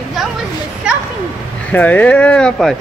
Chegamos no. Aê, rapaz.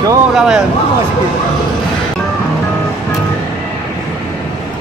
Show, galera. Muito bom esse aqui.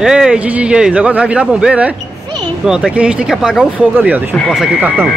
Ei, Didi Games, agora vai virar bombeiro, é? Sim. Pronto, aqui a gente tem que apagar o fogo ali, ó. Deixa eu passar aqui o cartão.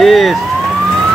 Isso.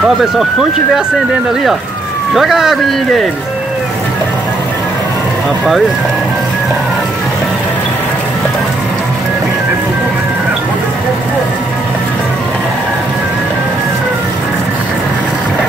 Ó, pessoal, quando estiver acendendo ali, ó, joga água, Didi Games. Rapaz.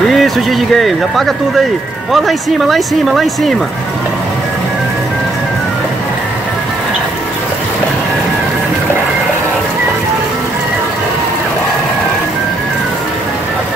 Isso, Didi Games, apaga tudo aí. Ó, lá em cima, lá em cima, lá em cima.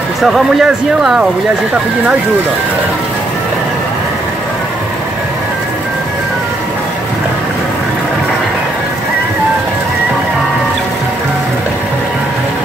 Tem que salvar a mulherzinha lá, ó. A mulherzinha tá pedindo ajuda, ó.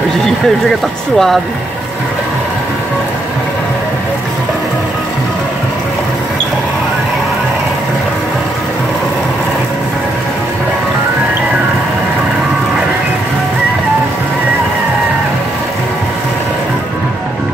O Didi Games chega tá suado.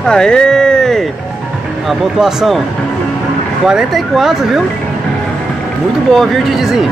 Aê! A pontuação 44, viu? Muito boa, viu, Didizinho?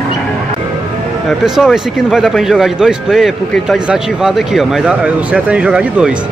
É, pessoal, esse aqui não vai dar pra gente jogar de dois player porque ele tá desativado aqui, ó. Mas o certo é a gente jogar de dois.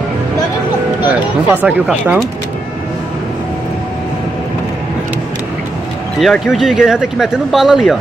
É, vamos passar aqui o cartão. E aqui o Diguinho já tem que ir metendo bala ali, ó.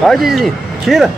Vai, Didi, tira.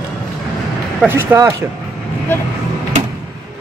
Fecha taxas.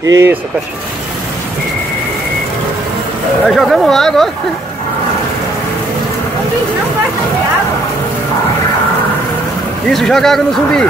Isso, fecha. Tá jogando água, ó. Isso, joga água no zumbi.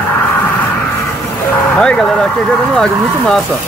Aí, galera, aqui é jogando água, muito massa.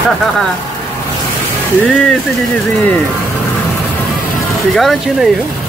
Isso, Didizinho. Se garantindo aí, viu?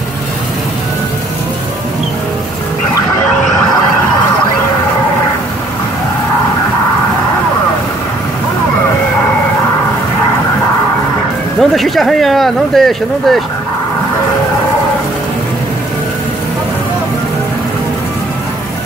Não deixa te arranhar, não deixa, não deixa.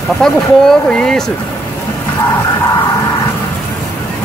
Apaga o fogo, isso.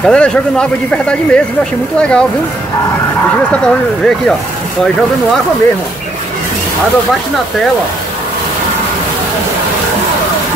Galera jogando água de verdade mesmo, eu achei muito legal, viu? Deixa eu ver se tá pra ver aqui, ó. ó jogando água mesmo, ó. Água bate na tela, ó.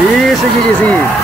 Isso, Didizinho.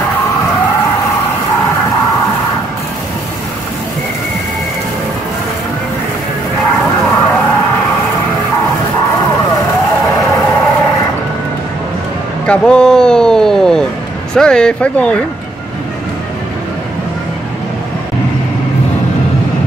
Acabou! Isso aí, foi bom, viu?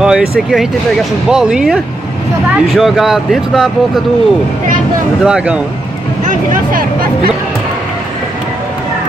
Ó, esse aqui a gente tem que pegar essas bolinhas Jogar e jogar dentro da boca do, dragão. do dragão. Não, dinossauro. Posso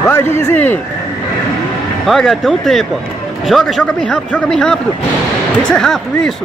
Vai, Didizinho! Vai, galera, tem um tempo, ó. Joga, joga bem rápido, joga bem rápido. Tem que ser rápido, isso.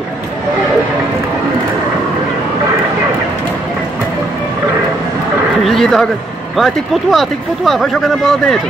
O Didi tá jogando. Vai, tem que pontuar, tem que pontuar. Vai jogando a bola dentro.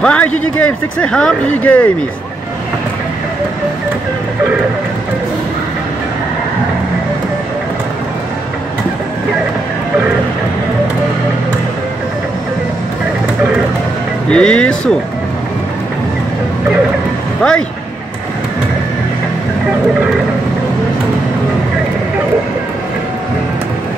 Vai, Didi Games, tem que ser rápido, Didi Games. Isso. Vai.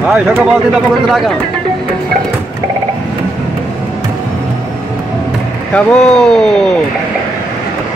Vai, joga a bola dentro da boca do dragão. Acabou.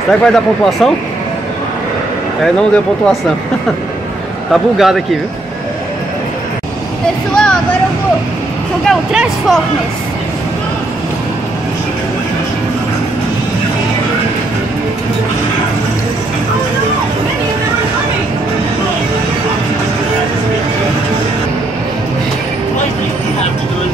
Será que vai dar pontuação? É, não deu pontuação. tá bugado aqui, viu? Pessoal, agora eu vou jogar o Transformers.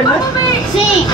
Eu né? Sim,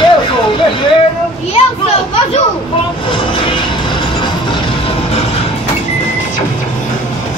Eu sou o vermelho. e eu sou o azul.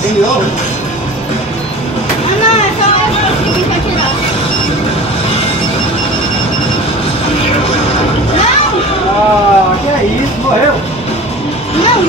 Tem ouro. Ah, não, é só eu consegui pra tirar. Não, Ah, que é isso, morreu. não.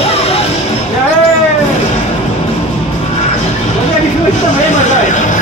E? Eu me filmar aqui também, mas vai.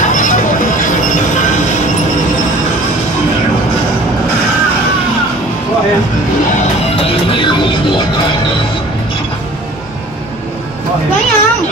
Ganhamos.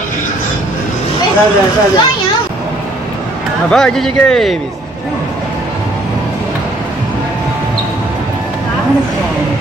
Verdade, verdade. Ganhamos. Vai, Games.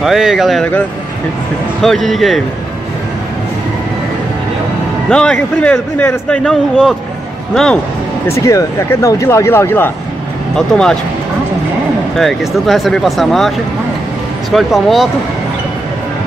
Aí, galera, agora. Olha o Didi Games. Não, é o primeiro, o primeiro, esse daí, não o outro. Não, esse aqui, ó, aquele, não, de lá, de lá, de lá. Automático. É, que esse tanto passar marcha. Escolhe pra moto.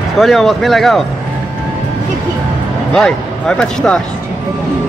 Escolhe uma moto bem legal. Vai, vai pra start.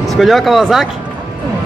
Escolheu a Kawasaki?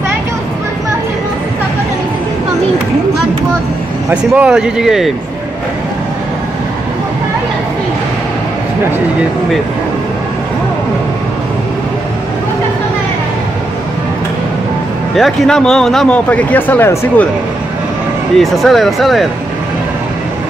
Será que os meus irmãos estão fazendo isso pra mim? Um lado pro outro. Vai-se embora, Didi Games. Assim. Didi Games com medo. Acelera. É aqui na mão, na mão, pega aqui e acelera, segura. Isso, acelera, acelera.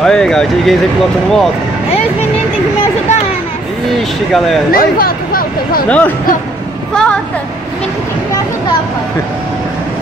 Aí, galera, Games aí pilotando moto. Aí os meninos têm que me ajudar, né? Ixi, galera. Não, Vai, volta, volta, volta. Não? Volta. Volta. Os meninos têm que me ajudar, pai.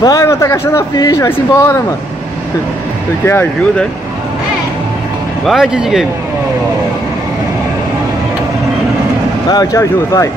vai, mano, tá gastando a ficha, vai-se embora, mano. Você quer ajuda, hein? É. Vai, Didi Games. Vai, eu te ajudo, vai.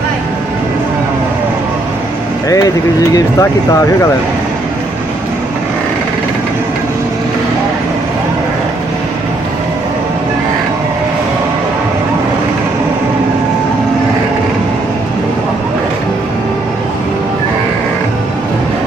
Vai. Eita, que o Didi Games tá que tá, viu, galera?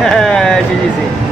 Didizinho.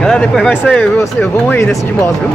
Galera, depois vai ser eu, eu vou aí nesse de moto, viu?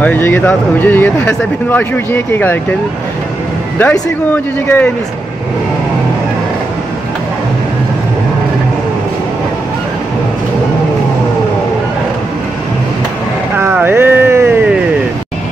Aí o Didi tá, o Didi tá recebendo uma ajudinha aqui, galera. Que ele... 10 segundos de games.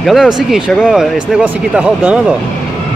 Galera, é o seguinte, agora esse negócio aqui tá rodando, ó.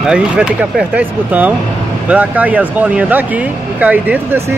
Aí a gente vai ter que apertar esse botão para cair as bolinhas daqui e cair dentro desse,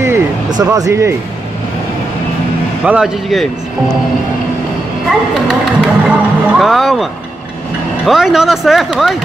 dessa vasilha aí. Vai lá, Didi Games. Calma. Vai, não dá certo, vai.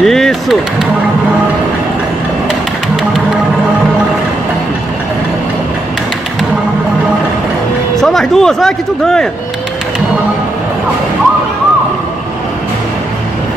Isso. Só mais duas, vai que tu ganha.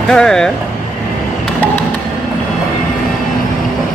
É.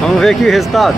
Vamos ver aqui o resultado.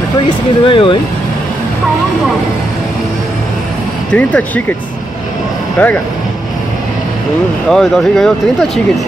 Mas foi isso que ele ganhou, hein? 30 tickets. Pega. Hum, Ó, o Davi ganhou 30 tickets.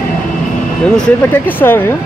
Eu não sei pra que que serve, viu?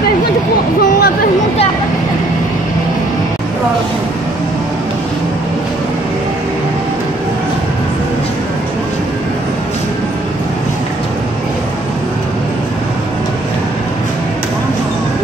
Pergunta, vamos lá perguntar.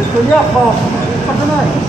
Escolhi a falsa. Sacanagem.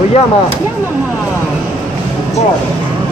O Yamaha. Bora.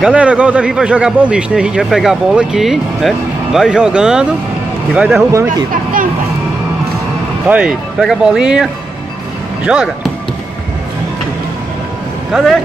Galera, agora o Davi vai jogar boliche, né? A gente vai pegar a bola aqui, né? Vai jogando e vai derrubando aqui. Tá aí, pega a bolinha, joga. Cadê?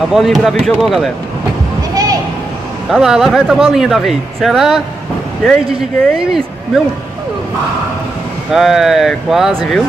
A bolinha que o Davi jogou, galera. Errei. Tá lá, lá vai a bolinha, Davi. Será? E aí, Digi Games? Meu. É, quase, viu?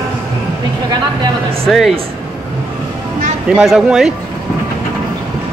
Tem que jogar na tela, né? Seis. Tem mais alguma aí?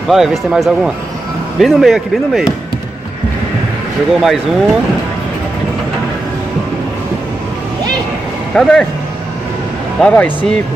Vai, vê se tem mais alguma. Bem no meio aqui, bem no meio. Jogou mais uma. Cadê? Lá vai, cinco,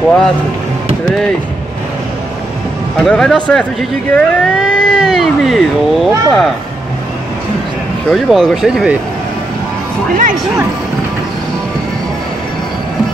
quatro, três. Agora vai dar certo, Didi Games! Opa! Show de bola, gostei de ver. Mais uma.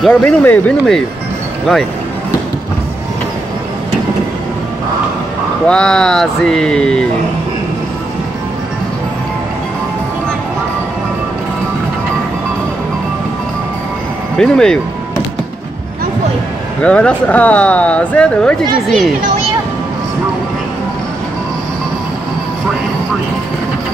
Joga bem no meio, bem no meio. Vai. Quase. Bem no meio. Não foi. Agora vai dar. Ah, zerou, disse que Didizinho. não ia.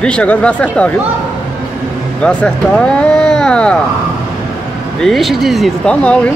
Vixe, agora vai acertar, viu? Vai acertar. Vixe, Didizinho, tu tá mal, viu?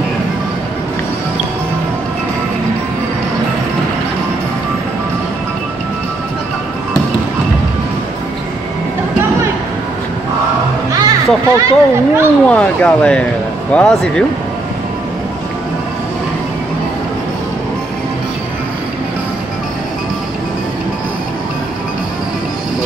Só faltou uma, galera. Quase, viu?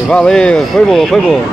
Valeu, foi bom, foi bom.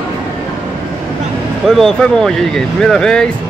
Foi bom, foi bom, Gigi. Primeira vez.